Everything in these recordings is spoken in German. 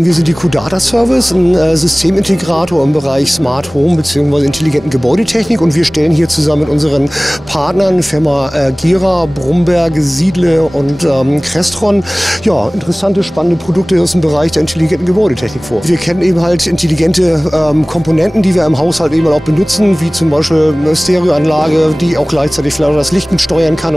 Wir sind die Q-Data Service, ein äh, Systemintegrator im Bereich Smart Home bzw. intelligenten Gebäudetechnik und wir stellen hier zusammen mit unseren Partnern, Firma äh, Gera, Brumberg, Siedle und ähm, Crestron, ja, interessante, spannende Produkte aus dem Bereich der intelligenten Gebäudetechnik vor. Wir kennen eben halt intelligente ähm, Komponenten, die wir im Haushalt eben auch benutzen, wie zum Beispiel eine Stereoanlage, die auch gleichzeitig vielleicht das Licht mit steuern kann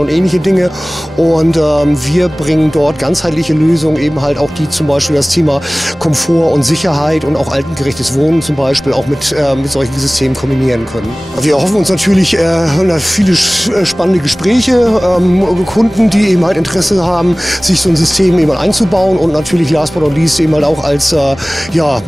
und ähnliche Dinge. Und ähm, wir bringen dort ganzheitliche Lösungen, eben halt auch die zum Beispiel das Thema Komfort und Sicherheit und auch altengerechtes Wohnen zum Beispiel auch mit, äh, mit solchen Systemen kombinieren können. Wir hoffen uns natürlich äh, viele äh, spannende Gespräche, ähm, Kunden, die eben halt Interesse haben, sich so ein System eben einzubauen und natürlich last but not least eben halt auch als äh, ja,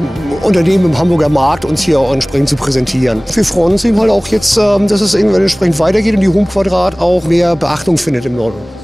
Unternehmen im Hamburger Markt uns hier entsprechend zu präsentieren. Wir freuen uns eben halt auch jetzt, ähm, dass es irgendwann entsprechend weitergeht und die Home Quadrat auch mehr Beachtung findet im Norden.